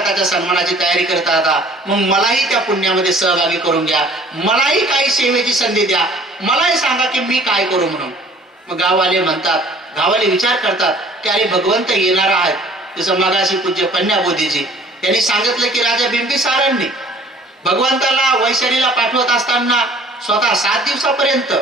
त्याच्या सन्मानाची तयारी करता आता. मग मलाही त्या पुण्यामध्ये सहभागी करून घ्या. मलाही काही सेवेची संधी द्या. मलाही सांगा की मी काय करू म्हणून. मग गाववाले म्हणतात गावाले विचार करतात की अरे भगवंत येणार आहेत. जसं मगाशी पूज्य पन्याबोधीजी त्यांनी सांगितलं की राजा बिंबिसारांनी भगवंताला वैशालीला पाठवत असताना स्वतः सात दिवसापर्यंत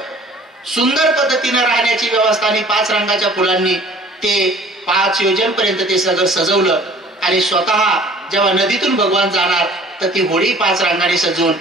सुंदर पद्धतीने राहण्याची व्यवस्था आणि पाच रंगाच्या फुलांनी ते पाच योजनपर्यंत ते सगळं सजवलं. आणि स्वतः जेव्हा नदीतून भगवान जाणार तर ती होडी पाच रांगाने सजून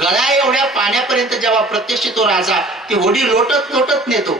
गळ्या एवढ्या पाण्यापर्यंत जेव्हा प्रत्यक्ष तो राजा ती होडी लोटत लोटत नेतो.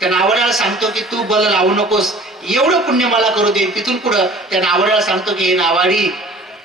त्या नावड्याला सांगतो की तू बल लावू नकोस एवढं पुण्य मला करू दे. तिथून पुढं त्या नावड्याला सांगतो की हे नावाडी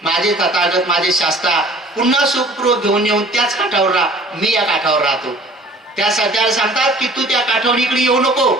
माझे तथागत माझे शास्ता पुन्हा सुखपूर्वक घेऊन येऊन त्याच काठावर राहा मी या काठावर राहतो. त्या सांगतात की तू त्या काठावर इकडे येऊ नको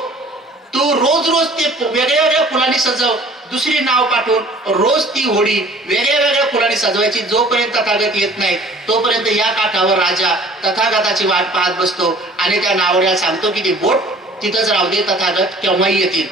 तू रोज रोज ते वेगळ्या वेगळ्या फुलांनी सजव. दुसरी नाव पाठवून रोज ती होडी वेगळ्या वेगळ्या फुलांनी सजवायची. जोपर्यंत तथागत येत नाही तोपर्यंत या काठावर राजा तथागताची वाट पाहत बसतो आणि त्या नावड्याला सांगतो की ती बोट तिथंच राहू दे तथागत केव्हाही येतील.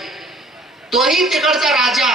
तोही तिकडचा राजा.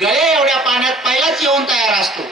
गळे एवढ्या पाण्यात पहिलाच येऊन तयार असतो.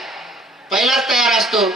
पहिलाच तयार असतो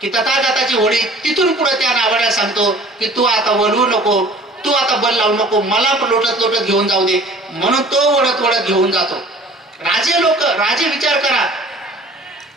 की तथागताची होडी तिथून पुढे त्या नावाड्याला सांगतो की तू आता वळवू नको तू आता बल लावू नको मला लोटत लोटत घेऊन जाऊ दे. म्हणून तो वळत वळत घेऊन जातो. राजे लोक राजे विचार करा.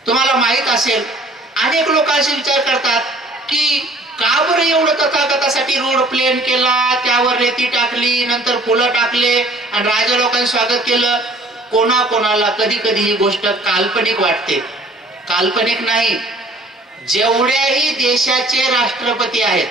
तुम्हाला माहीत असेल अनेक लोक असे विचार करतात की का बरं एवढं तथागतासाठी रोड प्लेन केला त्यावर रेती टाकली नंतर फुलं टाकले आणि राजा लोकांनी स्वागत केलं. कोणा कोणाला कधी कधी ही गोष्ट काल्पनिक वाटते. काल्पनिक नाही. जेवढ्याही देशाचे राष्ट्रपती आहेत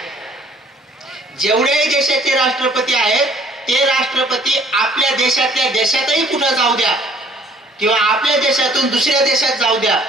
जेवढे देशाचे राष्ट्रपती आहेत ते राष्ट्रपती आपल्या देशातल्या देशातही कुठं जाऊ द्या. किंवा आपल्या देशातून दुसऱ्या देशात जाऊ द्या.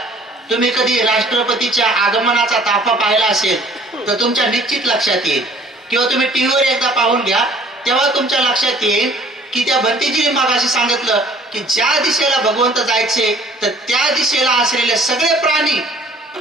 तुम्ही कधी राष्ट्रपतीच्या आगमनाचा ताफा पाहिला असेल तर तुमच्या निश्चित लक्षात येईल. किंवा तुम्ही टीव्हीवर एकदा पाहून घ्या तेव्हा तुमच्या लक्षात येईल की त्या भंतीजीने मागाशी सांगितलं की ज्या दिशेला भगवंत जायचे तर त्या दिशेला असलेले सगळे प्राणी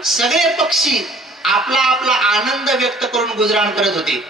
सगळे पक्षी आपला आपला आनंद व्यक्त करून गुजराण करत होते.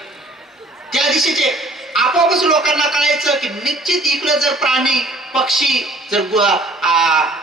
त्या दिशेचे आपोआपच लोकांना कळायचं की निश्चित इकडे जर प्राणी पक्षी जर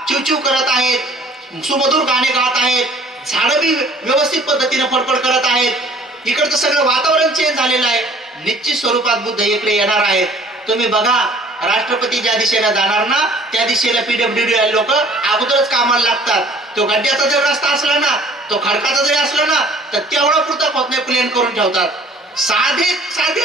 चिवचिव करत आहेत सुमधुर गाणे गात आहेत झाडं बी व्यवस्थित पद्धतीने फडफड करत आहेत इकडचं सगळं वातावरण चेंज झालेलं आहे निश्चित स्वरूपात बुद्ध इकडे येणार आहेत. तुम्ही बघा राष्ट्रपती ज्या दिशेला जाणार ना त्या दिशेला पीडब्ल्यूडी लोक अगोदरच कामाला लागतात. तो गड्ड्याचा जर रस्ता असला ना तो खडकाचा जरी असला ना तर तेवढा पुरता खोतने प्लेन करून ठेवतात. साधे साधे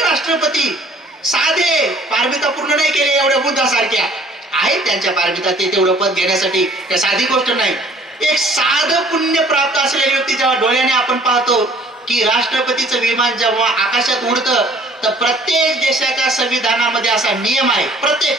राष्ट्रपती साधे पारमिता पूर्ण नाही केले एवढ्या बुद्धासारख्या. आहेत त्यांच्या पारमिता ते तेवढं पद घेण्यासाठी त्या साधी गोष्ट नाही. एक साध पुण्य प्राप्त असलेली व्यक्ती जेव्हा डोळ्याने आपण पाहतो की राष्ट्रपतीचं विमान जेव्हा आकाशात उडतं तर प्रत्येक देशाच्या संविधानामध्ये असा नियम आहे. प्रत्येक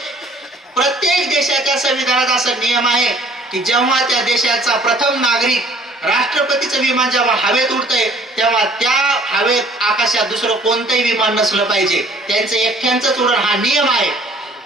प्रत्येक देशाच्या संविधानात असा नियम आहे की जेव्हा त्या देशाचा प्रथम नागरिक राष्ट्रपतीचं विमान जेव्हा हवेत उडतंय तेव्हा त्या हवेत आकाशात दुसरं कोणतंही विमान नसलं पाहिजे. त्यांचं एकट्यांच उडण हा नियम आहे.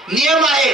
नियम आहे.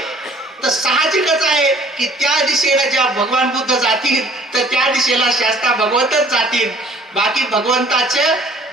तर साहजिकच आहे की त्या दिशेला जेव्हा भगवान बुद्ध जातील तर त्या दिशेला शास्ता भगवंतच जातील. बाकी भगवंताचे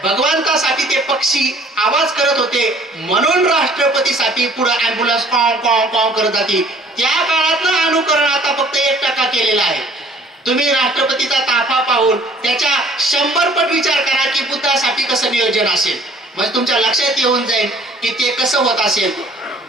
भगवंतासाठी ते पक्षी आवाज करत होते. म्हणून राष्ट्रपतीसाठी पुढे अँब्युलन्स कॉम कॉम कॉम करत जाते त्या काळातलं अनुकरण आता फक्त एक टक्का केलेलं आहे. तुम्ही राष्ट्रपतीचा ताफा पाहून त्याच्या शंभर पट विचार करा की बुद्धासाठी कसं नियोजन असेल. म्हणजे तुमच्या लक्षात येऊन जाईल की ते कसं होत असेल.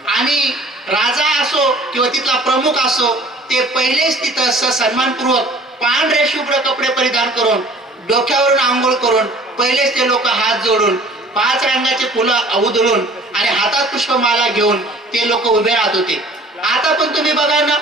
आणि राजा असो किंवा तिथला प्रमुख असो ते पहिलेच तिथं सन्मानपूर्वक पांढरे शुभ्र कपडे परिधान करून डोक्यावरून आंघोळ करून पहिलेच ते लोक हात जोडून पाच रंगाचे फुलं अवधळून आणि हातात पुष्पमाला घेऊन ते लोक उभे राहत होते. आता पण तुम्ही बघा ना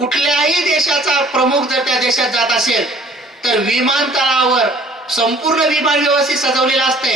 कुठल्याही देशाचा प्रमुख जर त्या देशात जात असेल तर विमानतळावर संपूर्ण विमान व्यवस्थित सजवलेलं असते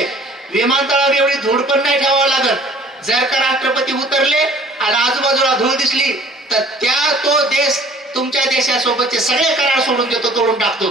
विमानतळावर एवढी धूळ पण नाही ठेवावं लागत. जर का राष्ट्रपती उतरले आणि आजूबाजूला धूळ दिसली तर त्या तो देश तुमच्या देशासोबतचे सगळे करार सोडून देतो तोडून टाकतो.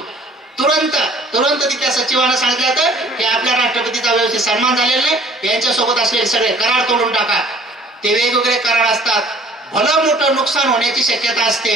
तुरंत तुरंत तिथल्या सचिवांना सांगितलं जातं की आपल्या राष्ट्रपतीचा व्यवस्थित सन्मान झालेला नाही. यांच्यासोबत असलेले सगळे करार तोडून टाका. ते वेगवेगळे करार असतात. भलं मोठं नुकसान होण्याची शक्यता असते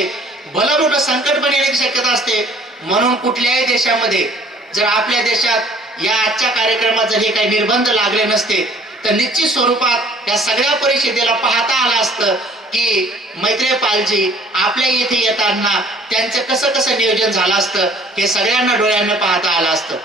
भलं मोठं संकट पण येण्याची शक्यता असते. म्हणून कुठल्याही देशामध्ये जर आपल्या देशात या आजच्या कार्यक्रमात जर हे काही निर्बंध लागले नसते तर निश्चित स्वरूपात या सगळ्या परिषदेला पाहता आलं असतं की मैत्रेपालजी आपल्या येथे येताना त्यांचं कसं कसं नियोजन झालं असतं हे सगळ्यांना डोळ्यांना पाहता आलं असतं.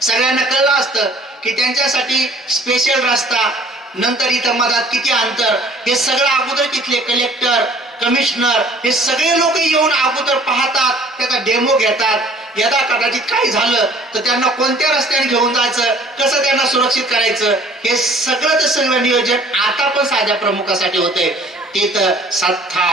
सगळ्यांना कळलं असतं की त्यांच्यासाठी स्पेशल रस्ता नंतर इथं मधात किती अंतर? हे सगळं अगोदर तिथले कलेक्टर कमिशनर हे सगळे लोक येऊन अगोदर पाहतात त्याचा डेमो घेतात. यदा कदाचित काही झालं तर त्यांना कोणत्या रस्त्याने घेऊन जायचं कसं त्यांना सुरक्षित करायचं हे सगळं सगळं नियोजन आता पण साध्या प्रमुखासाठी होते ते तर सत्ता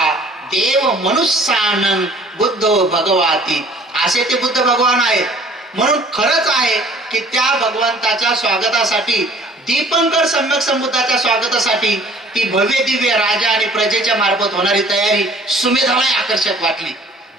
देव मनुष्यानंद बुद्ध भगवाती. असे ते बुद्ध भगवान आहेत. म्हणून खरंच आहे की त्या भगवंताच्या स्वागतासाठी दीपंकर सम्यक संबुद्धाच्या स्वागतासाठी. ती भव्य दिव्य राजा आणि प्रजेच्या मार्फत होणारी तयारी सुमेधाला आकर्षक वाटली.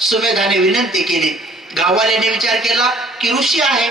सुमेधाने विनंती केली. गाववाल्याने विचार केला की ऋषी आहे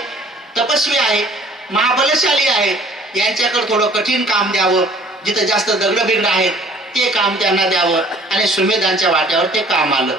तपस्वी आहे महाबलशाली आहे. यांच्याकडे थोडं कठीण काम द्यावं. जिथं जास्त दगड बिगड आहेत ते काम त्यांना द्यावं. आणि सुमेधांच्या वाट्यावर ते काम आलं.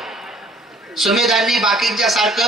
सुमेधांनी बाकींच्या सारखं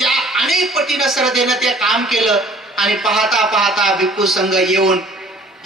त्या अनेक पटीनं श्रद्धेनं ते काम केलं. आणि पाहता पाहता भिक्खू संघ येऊन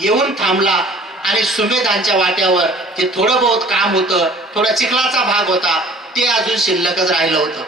येऊन थांबला आणि सुमेधांच्या वाट्यावर जे थोडं बहुत काम होतं थोडा चिखलाचा भाग होता ते अजून शिल्लकच राहिलं होतं.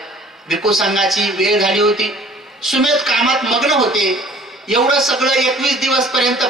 भिक्खू संघाची वेळ झाली होती. सुमेध कामात मग्न होते. एवढं सगळं एकवीस दिवस पर्यंत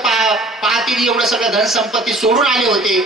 पाहतील एवढं सगळं धनसंपत्ती सोडून आले होते.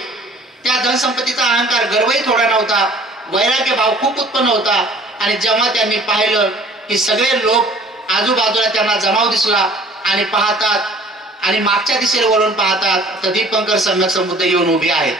त्या धनसंपत्तीचा अहंकार गर्वही थोडा नव्हता. वैराग्य भाव खूप उत्पन्न होता. आणि जेव्हा त्यांनी पाहिलं की सगळे लोक आजूबाजूला त्यांना जमाव दिसला आणि पाहतात आणि मागच्या दिशेला वळून पाहतात तर दीपंकर संघ समुद्र येऊन उभे आहेत.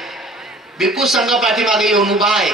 भिकू संघ पाठीमागे येऊन उभा आहे.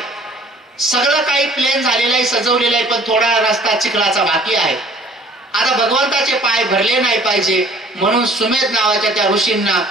सगळं काही प्लेन झालेलं आहे सजवलेलं आहे पण थोडा रस्ता चिखलाचा बाकी आहे. आता भगवंताचे पाय भरले नाही पाहिजे म्हणून सुमेध नावाच्या त्या ऋषींना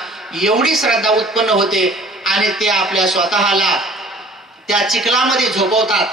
एवढी श्रद्धा उत्पन्न होते आणि ते आपल्या स्वतःला त्या चिखलामध्ये झोपवतात.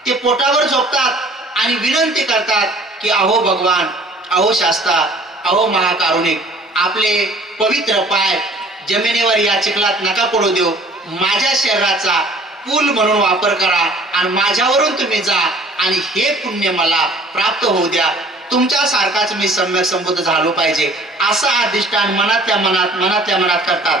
ते पोटावर झोपतात आणि विनंती करतात की अहो भगवान अहो शास्ता अहो महाकारुणिक आपले पवित्र पाय जमिनीवर या चिखलात नका पडू देऊ. माझ्या शरीराचा पूल म्हणून वापर करा आणि माझ्यावरून तुम्ही जा आणि हे पुण्य मला प्राप्त होऊ द्या. तुमच्या सारखाच मी सम्यक संबोध झालो पाहिजे असा अधिष्ठान मनातल्या मनात मनातल्या मनात करतात.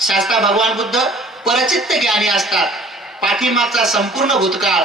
शास्त्रा भगवान बुद्ध परचित्त ज्ञानी असतात. पाठीमागचा संपूर्ण भूतकाळ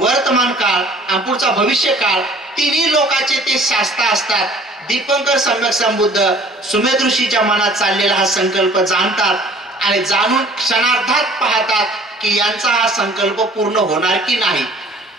वर्तमान काळ आणि पुढचा भविष्य काळ तिन्ही लोकांचे ते शास्त्र असतात. दीपंकर सम्यक संबुद्ध सुमेध ऋषीच्या मनात चाललेला हा संकल्प जाणतात आणि जाणून क्षणार्धात पाहतात की यांचा हा संकल्प पूर्ण होणार की नाही.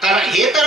कारण हे तर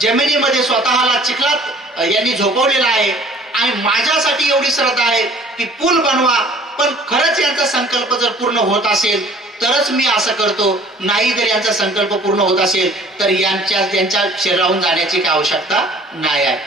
जमिनीमध्ये स्वतःला चिखलात यांनी झोपवलेला आहे आणि माझ्यासाठी एवढी श्रद्धा आहे की पूल बनवा पण खरंच यांचा संकल्प जर पूर्ण होत असेल तरच मी असं करतो. नाही जर यांचा संकल्प पूर्ण होत असेल तर यांच्या त्यांच्या शरीराहून जाण्याची काय आवश्यकता नाही आहे.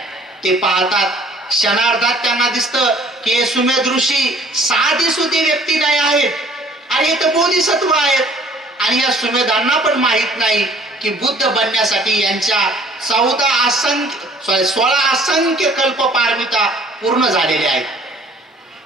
ते पाहतात. क्षणार्धात त्यांना दिसतं की सुमेध ऋषी साधी सुधी व्यक्ती नाही आहेत. आणि हे तर बोधिसत्व आहेत. आणि या सुमेधांना पण माहीत नाही की बुद्ध बनण्यासाठी यांच्या चौदा असंख्य सोळा असंख्य कल्प पारमिता पूर्ण झालेल्या आहेत.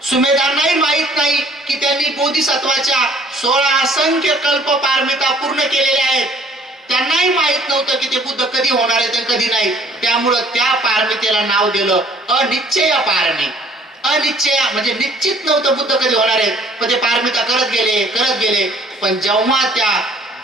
सुमेधांनाही माहीत नाही की त्यांनी बोधिसत्वाच्या सोळा असंख्य कल्प पारमिता पूर्ण केलेल्या आहेत. त्यांनाही माहीत नव्हतं की ते बुद्ध कधी होणार आहेत कधी नाही त्यामुळं त्या पारमितेला नाव दिलं अनिश्चय पारमी. अनिश्चय म्हणजे निश्चित नव्हतं बुद्ध कधी होणार आहेत. पण ते पारमिता करत गेले करत गेले. पण जेव्हा त्या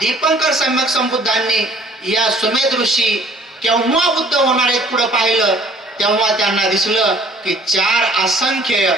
दीपंकर सम्यक संबुद्धांनी या सुमेध ऋषी केव्हा बुद्ध होणार आहेत पुढं पाहिलं तेव्हा त्यांना दिसलं की चार असंख्य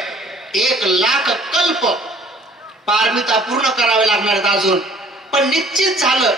एक लाख कल्प पारमिता पूर्ण करावे लागणार आहेत अजून. पण निश्चित झालं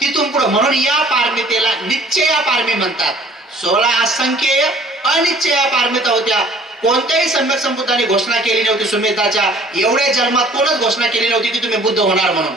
तिथून पुढे म्हणून या पारमितेला निश्चया पारमी म्हणतात. सोळा असंख्य अनिश्चया पारमिता होत्या. कोणत्याही सम्यक संबुद्धाने घोषणा केली नव्हती सुमेधाच्या एवढ्या जन्मात कोणच घोषणा केली नव्हती की तुम्ही बुद्ध होणार म्हणून.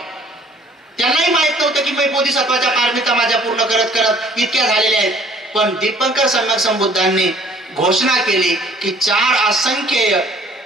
त्यांनाही माहीत नव्हतं की मी बोधिसत्वाच्या पारमिता माझ्या पूर्ण करत करत इतक्या झालेल्या आहेत. पण दीपंकर सम्यक संबुद्धांनी घोषणा केली की चार असंख्येय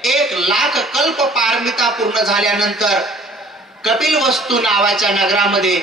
एक लाख कल्प पारमिता पूर्ण झाल्यानंतर कपिल वस्तू नावाच्या नगरामध्ये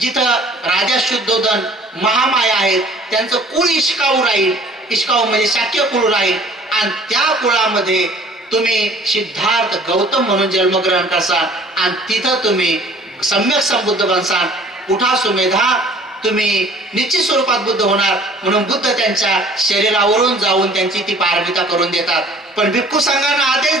जिथं राजा शुद्धोधन महामाया आहेत त्यांचं कुळ इश्काऊ राहील. इश्काऊ म्हणजे शाक्य कुळ राहील. आणि त्या कुळामध्ये तुम्ही सिद्धार्थ गौतम म्हणून जन्मग्रहण करसाल. आणि तिथं तुम्ही सम्यक संबुद्ध बनसाल. कुठा सुमेधा तुम्ही निश्चित स्वरूपात बुद्ध होणार. म्हणून बुद्ध त्यांच्या शरीरावरून जाऊन त्यांची ती पारमिता करून देतात. पण भिक्खू संघांना आदेश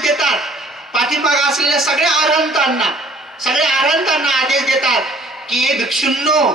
देतात. पाठीमाग असलेल्या सगळ्या आरंतांना सगळ्या आरंतांना आदेश देतात की हे भिक्षुंनो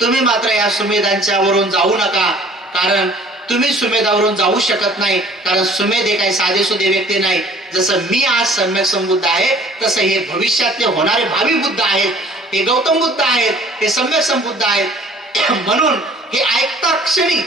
तुम्ही मात्र या सुमेधांच्या वरून जाऊ नका. कारण तुम्ही सुमेधावरून जाऊ शकत नाही. कारण सुमेध हे काही साधे सुधे व्यक्ती नाही. जसं मी आज सम्यक संबुद्ध आहे तसं हे भविष्यातले होणारे भावी बुद्ध आहेत. हे गौतम बुद्ध आहेत. हे सम्यक संबुद्ध आहेत. म्हणून हे ऐकता क्षणी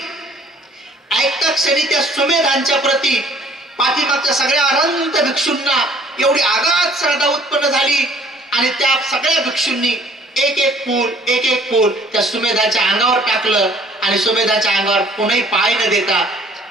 ऐकता क्षणी त्या सुमेधांच्या प्रती पाठीमागच्या सगळ्या अनंत भिक्षूंना एवढी आघात श्रद्धा उत्पन्न झाली आणि त्या सगळ्या भिक्षूंनी एक एक फूल एक एक फूल त्या सुमेधाच्या अंगावर टाकलं आणि सुमेधाच्या अंगावर कोणीही पाय न देता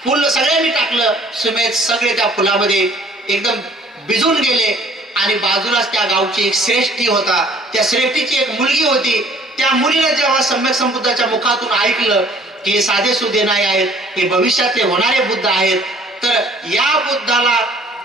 फुल सगळ्यांनी टाकलं. सुमेध सगळे त्या फुलामध्ये एकदम भिजून गेले आणि बाजूलाच त्या गावची एक श्रेष्ठी होता. त्या श्रेष्ठीची एक मुलगी होती. त्या मुलीने जेव्हा सम्यक संबुद्धाच्या मुखातून ऐकलं की हे साधे सुधे नाही आहेत हे भविष्यातले होणारे बुद्ध आहेत तर या बुद्धाला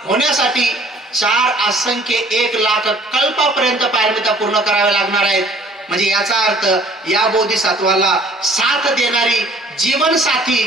होण्यासाठी चार असंख्य एक लाख कल्पापर्यंत पारमिता पूर्ण कराव्या लागणार आहेत. म्हणजे याचा अर्थ या बोधिसत्वाला साथ देणारी जीवनसाथी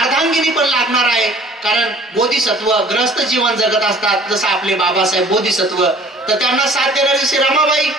अर्धांगिनी पण लागणार आहे. कारण बोधिसत्व ग्रस्त जीवन जगत असतात. जसं आपले बाबासाहेब बोधिसत्व तर त्यांना साथ देणारी श्री रमाबाई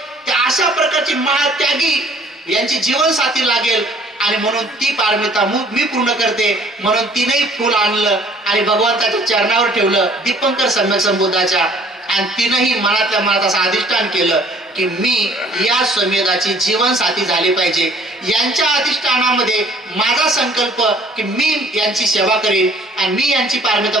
त्या अशा प्रकारची महात्यागी यांची जीवनसाथी लागेल. आणि म्हणून ती पारमिता मी पूर्ण करते. म्हणून तिनेही फुल आणलं आणि भगवंताच्या चरणावर ठेवलं दीपंकर सम्यक संबोधाच्या. आणि तिनंही मनातल्या मनात असं अधिष्ठान केलं की मी या समेदाची जीवनसाथी झाली पाहिजे. यांच्या अधिष्ठानामध्ये माझा संकल्प की मी यांची सेवा करेन आणि मी यांची पारमिता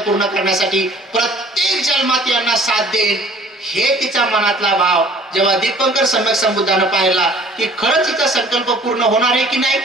पूर्ण करण्यासाठी प्रत्येक जन्मात यांना साथ देईन. हे तिचा मनातला भाव. जेव्हा दीपंकर सम्यक संबुद्धानं पाहिला की खरंच तिचा संकल्प पूर्ण होणार आहे की नाही?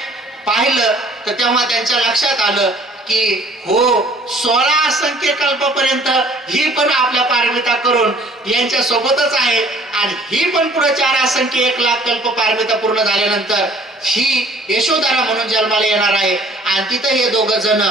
पाहिलं तर तेव्हा त्यांच्या लक्षात आलं की हो सोळा असंख्य कल्पापर्यंत ही पण आपल्या पारमिता करून यांच्या सोबतच आहे. आणि ही पण पुढे चार असंख्य एक लाख कल्प पारमिता पूर्ण झाल्यानंतर ही यशोधरा म्हणून जन्माला येणार आहे. आणि तिथं हे दोघ जण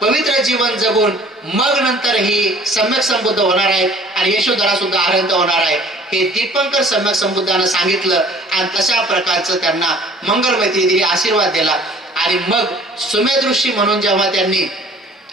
पवित्र जीवन जगून मग नंतर ही सम्यक संबुद्ध होणार आहे आणि यशोधरा सुद्धा आनंद होणार आहे. हे दीपंकर सम्यक संबुद्धानं सांगितलं आणि तशा प्रकारचं त्यांना मंगलमैत्री दिली आशीर्वाद दिला. आणि मग सुमेदृष्टी म्हणून जेव्हा त्यांनी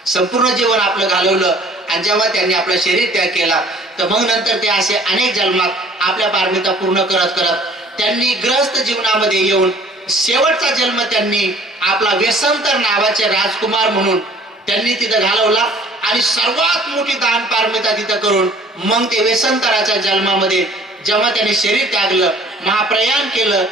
संपूर्ण जीवन आपलं घालवलं आणि जेव्हा त्यांनी आपलं शरीर त्याग केला तर मग नंतर ते असे अनेक जन्मात आपल्या पारमिता पूर्ण करत करत त्यांनी ग्रस्त जीवनामध्ये येऊन शेवटचा जन्म त्यांनी आपला व्यसंतर नावाचे राजकुमार म्हणून त्यांनी तिथं घालवला. आणि सर्वात मोठी दान पारमिता तिथं करून मग ते व्यसंतराच्या जन्मामध्ये जेव्हा त्याने शरीर त्यागलं महाप्रयाण केलं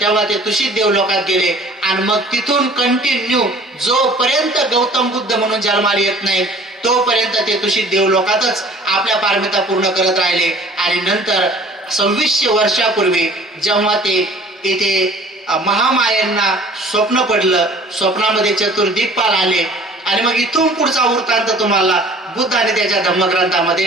तेव्हा ते तुषित देव लोकात गेले. आणि मग तिथून कंटिन्यू जोपर्यंत गौतम बुद्ध म्हणून जन्माला येत नाही तोपर्यंत ते तुषित देव लोकातच आपल्या पारमिता पूर्ण करत राहिले. आणि नंतर सव्वीसशे वर्षापूर्वी जेव्हा ते इथे महामायांना स्वप्न पडलं स्वप्नामध्ये चतुर्दीपाल आले आणि मग इथून पुढचा वृत्तांत तुम्हाला बुद्ध आणि त्याच्या धम्मग्रंथामध्ये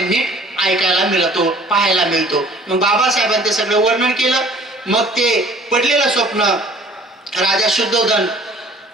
नीट ऐकायला मिळतो पाहायला मिळतो. मग बाबासाहेबांनी ते सगळं वर्णन केलं. मग ते पडलेलं स्वप्न राजा शुद्धोधन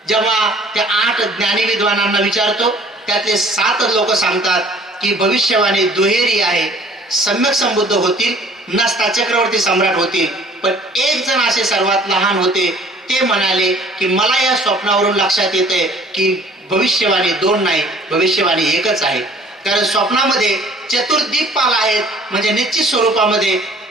जेव्हा त्या आठ ज्ञानी विद्वानांना विचारतो त्यातले सात लोक सांगतात की भविष्यवाणी दुहेरी आहे सम्यक संबुद्ध होतील नसता चक्रवर्ती सम्राट होतील. पण एक जण असे सर्वात लहान होते ते म्हणाले की मला या स्वप्नावरून लक्षात येते की भविष्यवाणी दोन नाही भविष्यवाणी एकच आहे. कारण स्वप्नामध्ये चतुर्दीपाल आहेत म्हणजे निश्चित स्वरूपामध्ये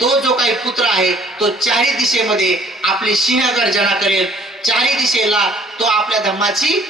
तो जो काही पुत्र आहे तो चारी दिशेमध्ये आपली सिंहगर्जना करेल. चारी दिशेला तो आपल्या धम्माची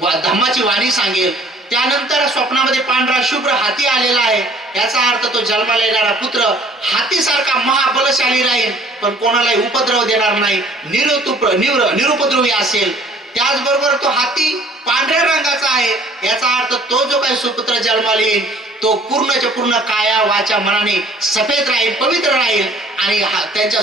धम्माची वाणी सांगेल. त्यानंतर स्वप्नामध्ये पांढरा शुभ्र हाती आलेला आहे. याचा अर्थ तो जन्माला येणारा पुत्र हातीसारखा महाबलशाली राहील पण कोणालाही उपद्रव देणार नाही. निरुतुप निवृ निरुपद्रवी असेल. त्याचबरोबर तो हाती पांढऱ्या रंगाचा आहे. याचा अर्थ तो जो काही सुपुत्र जन्माला येईल तो पूर्णच्या पूर्ण काया वाचा मनाने सफेद राहील पवित्र राहील आणि त्यांच्या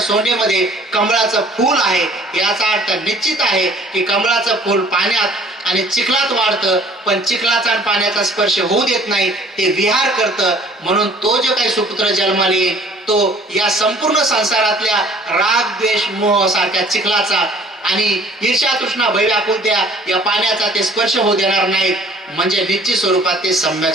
सोनेमध्ये कमळाचं फूल आहे. याचा अर्थ निश्चित आहे की कमळाचं फूल पाण्यात आणि चिखलात वाढतं पण चिखलाचा आणि पाण्याचा स्पर्श होऊ देत नाही ते विहार करतं. म्हणून तो जो काही सुपुत्र जन्माला येईल तो या संपूर्ण संसारातल्या राग द्वेष मोह सारख्या चिखलाचा आणि ईर्षा तृष्णा भैव्याकुलत्या या पाण्याचा ते स्पर्श होऊ देणार नाहीत. म्हणजे निश्चित स्वरूपात ते सम्यक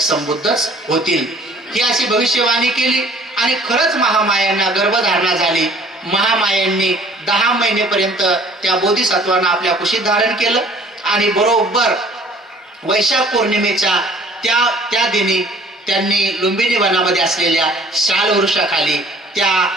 समृद्धच होतील. ही अशी भविष्यवाणी केली आणि खरंच महामायांना गर्भधारणा झाली. महामायांनी दहा महिनेपर्यंत त्या बोधिसत्वांना आपल्या कुशीत धारण केलं आणि बरोबर वैशाख पौर्णिमेच्या त्या त्या दिनी त्यांनी लुंबिनी वनामध्ये असलेल्या शाल वृक्षाखाली त्या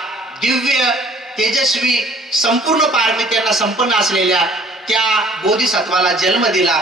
दिव्य तेजस्वी संपूर्ण पारमित्यांना संपन्न असलेल्या त्या बोधिसत्वाला जन्म दिला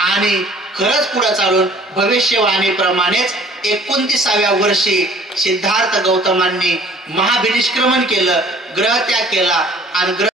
आणि खरंच पुढे चालून भविष्यवाणीप्रमाणेच एकोणतीसाव्या वर्षी सिद्धार्थ गौतमांनी महाभिनिष्क्रमण केलं ग्रह त्याग केला आणि ग्रह